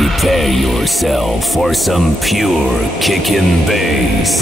Prepare yourself for some pure kickin' bass.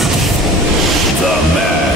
The man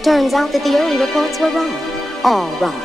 It turns out that the early reports were wrong. All wrong.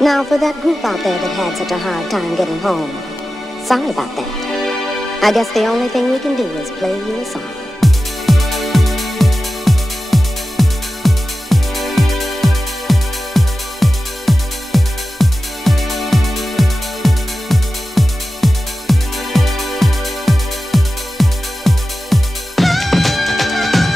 Now, for that group out there that had such a hard time getting home, sorry about that. I guess the only thing we can do is play you a song.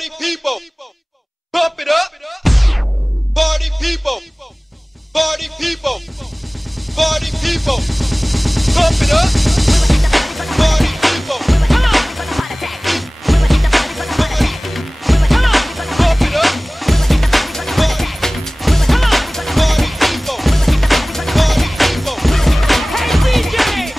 Party people, bump it up. Party people, party people, party people, bump it up.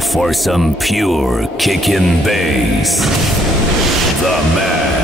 For some pure kickin' bass. The man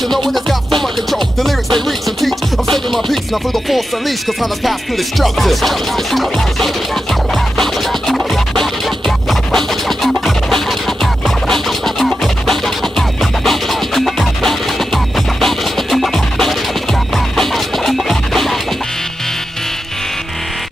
you know what it's got for my control. The lyrics they reach and teach. I'm saving my peace, now for the force unleashed, cause Hunter's past through destructive.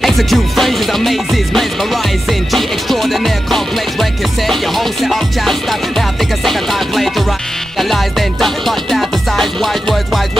Execute phrases, amazes, mesmerizing. G extraordinaire, complex record set. Your whole set up, child style.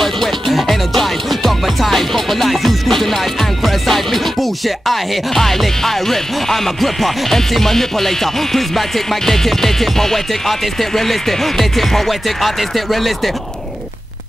words with energize, dogmatize, vocalize, you scrutinize and criticize me. Bullshit, I hit, I lick, I rip. I'm a gripper, empty manipulator, prismatic, magnetic, native, poetic, artistic, realistic, native, poetic, artistic, realistic.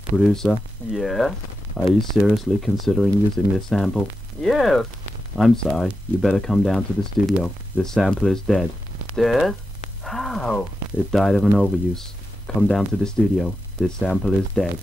Producer? Yeah. Are you seriously considering using this sample? Yes. I'm sorry, you better come down to the studio. This sample is dead. Dead? How? It died of an overuse. Come down to the studio. This sample is dead.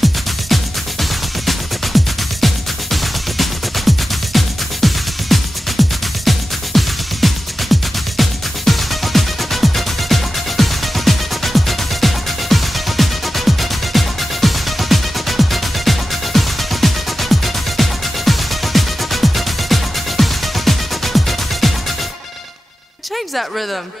Rhythm.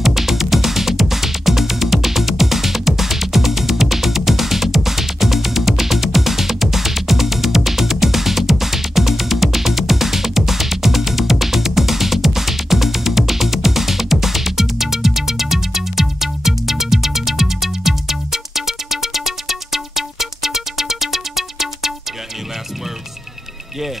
Yeah.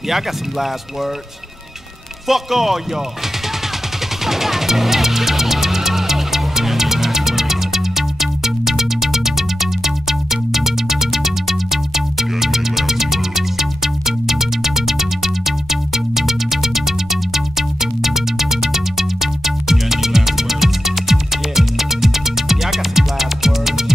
Yeah, I got some last words. Fuck all y'all.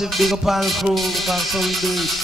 massive big up all crew. That's how we do it.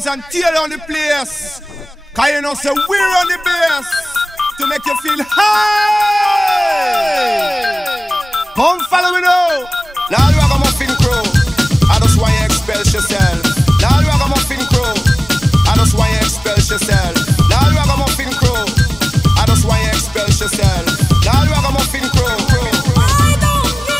Some nice and tail on the place.